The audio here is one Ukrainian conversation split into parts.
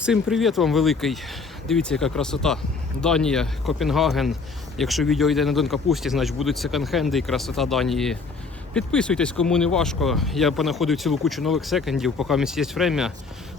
Всім привіт вам великий. Дивіться, яка красота. Данія, Копенгаген. Якщо відео йде на Донкапусті, значить будуть секонд-хенди і красота Данії. Підписуйтесь, кому не важко. Я понаходив цілу кучу нових секондів, поки місць є время.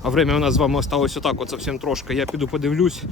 А время у нас з вами осталось отак, от зовсім трошки. Я піду подивлюсь,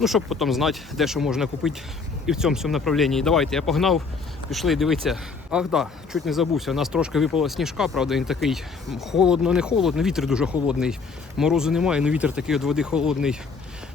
ну щоб потім знати, де що можна купити і в цьому всьому направлінні. Давайте, я погнав, пішли дивитися. Ах да, чуть не забувся. У нас трошки випало сніжка, правда, він такий холодно, не холодно, вітер дуже холодний. Морозу немає, але вітер такий від води холодний.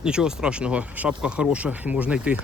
Нічого страшного, шапка хороша і можна йти.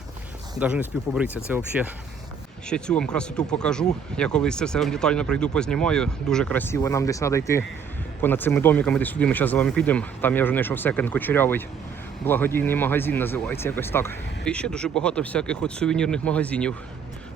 Навіть не спів побритися, це взагалі. Ще цю вам красоту покажу. Я колись це все вам детально прийду, познімаю. Дуже красиво. Нам десь треба йти понад цими домиками, десь сюди ми зараз з вами підемо. Там я вже знайшов секонд кучерявий. Благодійний магазин називається якось так. І ще дуже багато всяких от сувенірних магазинів.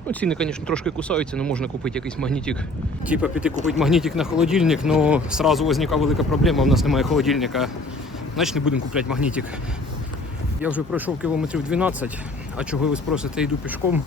Ну, ціни, звісно, трошки кусаються, але можна купити якийсь магнітик. Типа піти купити магнітик на холодильник, але одразу виникає велика проблема, у нас немає холодильника. Значить не будемо купляти магнітик. Я вже пройшов кілометрів 12, а чого ви спросите, йду пішком,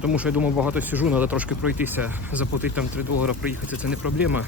тому що я думав, багато сижу, треба трошки пройтися, заплатити там 3 долари, приїхати, це не проблема.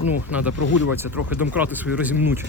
Ну, треба прогулюватися, трохи домкрати свої розімнуть.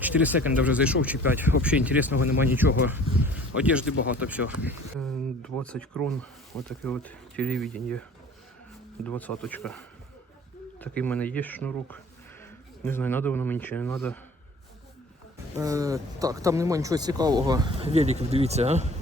4 секунди вже зайшов чи 5. Взагалі інтересного немає нічого. Одежди багато все. 20 крон, отаке от телевидение. Двадцаточка. Такий в мене є шнурок. Не знаю, надо воно мені чи не треба. Е, так, там нема нічого цікавого. Великів, дивіться, а?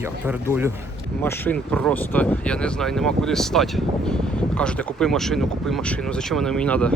Я пердолю. Машин просто, я не знаю, нема куди стати. Кажете, купи машину, купи машину. Зачем вона мені треба?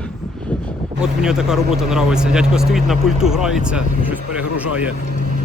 От мені така робота подобається. Дядько стоїть на пульту, грається, щось перегружає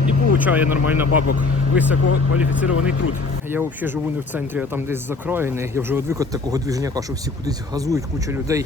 і получає нормально бабок. Високо кваліфіцірований труд. Я взагалі живу не в центрі, а там десь закраїний. Я вже одвик від такого движняка, що всі кудись газують, куча людей.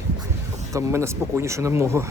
Там мене спокійніше намного.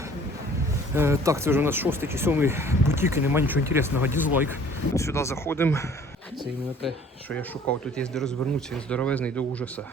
Е, так, це вже у нас шостий чи сьомий бутік і немає нічого інтересного. Дізлайк. Сюди заходимо. Це іменно те, що я шукав. Тут є де розвернутися, він здоровезний до ужаса.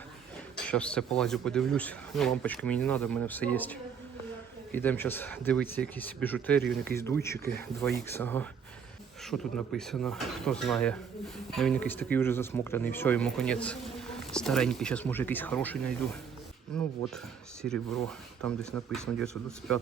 Зараз це полазю, подивлюсь. Ну, лампочки мені не треба, в мене все є. Йдемо зараз дивитися якісь біжутерію, якісь дуйчики 2х, ага. Що тут написано? Хто знає. Ну, Він якийсь такий вже засмокляний, все, йому конець. Старенький, зараз може якийсь хороший знайду. Ну от, серебро. Там десь написано 925.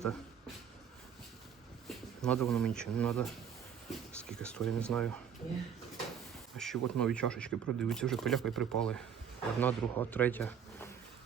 Надо воно мені чи не надо. Скільки стоїть, не знаю. А ще от нові чашечки продаються, вже поляки припали. Одна, друга, третя.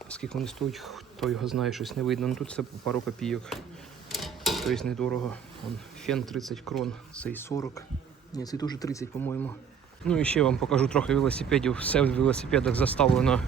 Скільки вони стоять, хто його знає, щось не видно. Ну тут це пару копійок. Тобто недорого. Вон, фен 30 крон, цей 40. Ні, цей теж 30, по-моєму. Ну і ще вам покажу трохи велосипедів. Все в велосипедах заставлено.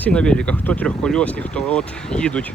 Всі на великах, хто трьохкольосні, хто от їдуть.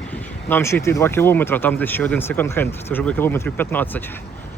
Нам ще йти 2 кілометри, там десь ще один секонд-хенд, це вже кілометрів 15.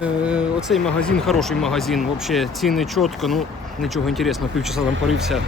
Е, оцей магазин хороший магазин, взагалі ціни чітко, ну нічого інтересного, півчаса там порився.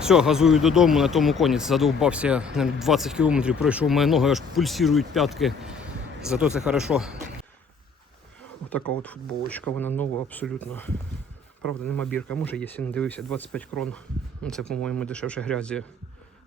Все, газую додому, на тому конець задовбався. 20 кілометрів пройшов, мої ноги аж пульсують п'ятки. Зато це хорошо. Отака от футболочка, вона нова абсолютно. Правда, нема бірка, може є, не дивився, 25 крон. Ну, Це, по-моєму, дешевше грязі.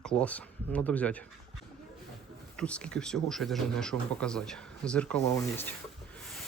Клас, треба взяти. Тут скільки всього, що я навіть не знаю, що вам показати. Зеркала вон є.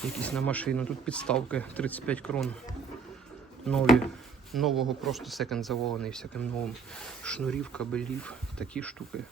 Якісь на машину, тут підставки 35 крон. Нові. Нового просто секонд заволений всяким новим. Шнурів, кабелів, такі штуки.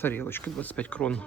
Тарілочки 25 крон.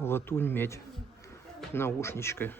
Латунь, медь, наушнички,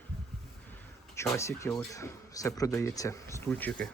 часики, от, все продається, стульчики.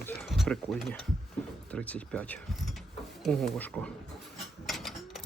От, прикольні. 35. Ого.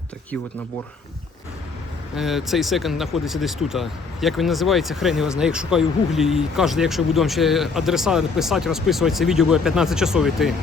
Такий от набор. Е, Цей секонд знаходиться десь тут. Як він називається, хрен його знає. Я їх шукаю в гуглі і кожен, якщо буду ще адреса писати, розписувати, це відео буде 15 часов іти.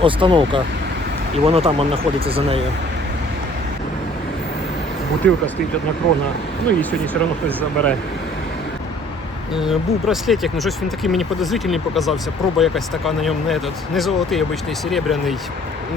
Остановка. І воно там он знаходиться за нею. Бутилка стоїть одна крона. Ну і сьогодні все одно хтось забере. Був браслетик, ну щось він такий мені подозрительний показався. Проба якась така на ньому не, этот, не золотий, обичний серебряний.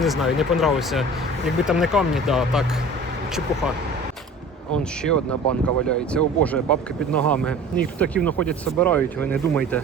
Не знаю, не понравився. Якби там не камні, да, так, чепуха. Он ще одна банка валяється. О боже, бабки під ногами. Їх тут такі знаходять, собирають, ви не думайте.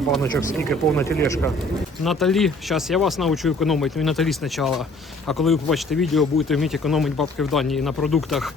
Баночок скільки повна тележка. Наталі, зараз я вас научу економити, ну Наталі спочатку. А коли ви побачите відео, будете вміти економити бабки в Данії на продуктах.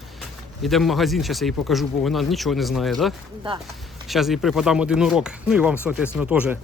Йдемо в магазин, зараз я їй покажу, бо вона нічого не знає, так? Да? Да. Сейчас їй преподам один урок. Ну і вам, соответственно, тоже.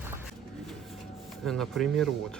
Наприклад, от.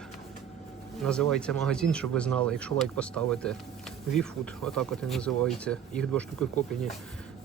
Називається магазин, щоб ви знали, якщо лайк поставите. V-Food, отак от і називається. Їх два штуки куплені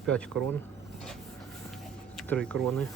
5 крон. 3 крони.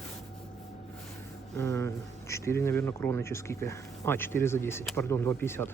4, наверное, крони чи скільки. А, 4 за 10, пардон, 2,50.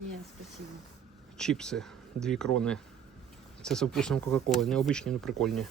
Ні, спасибо. Чіпси 2 крони. Це со вкусом Кока-Коли. Необичні, але прикольні.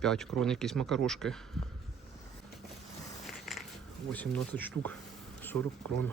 5 крон, якісь макарошки. 18 штук, 40 крон.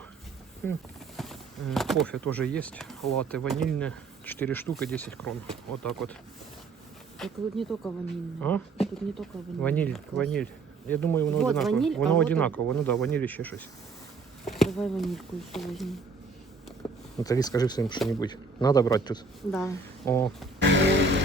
М. Е, Кофе тоже есть. Латте ванильне. 4 штуки, 10 крон. Вот так вот. Так тут не тільки ванильне. А? Тут не тільки ванильне. Ваниль, ваниль. Я думаю, воно Вот одинаково. ваниль, воно а вот одинаково. Ну да, ваниль і ще щось. Давай ванильку ще візьмемо. Наталі, скажи всім що-нибудь. Надо брати тут. Да. О.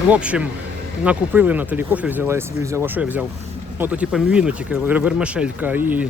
В общем, накупили Наталі кофе взяла, я собі взяв, а що я взяв? Ото типу мівіну тільки, вер- вермишелька і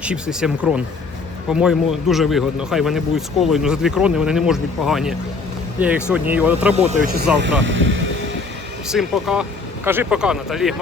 чіпси 7 крон. По-моєму, дуже вигодно. Хай вони будуть з колою, але за 2 крони вони не можуть бути погані. Я їх сьогодні його отработаю чи завтра. Всім пока. Кажи пока, Наталі.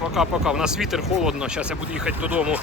Пока-пока. У нас вітер холодно. Зараз я буду їхати додому.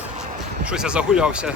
Щось я загулявся.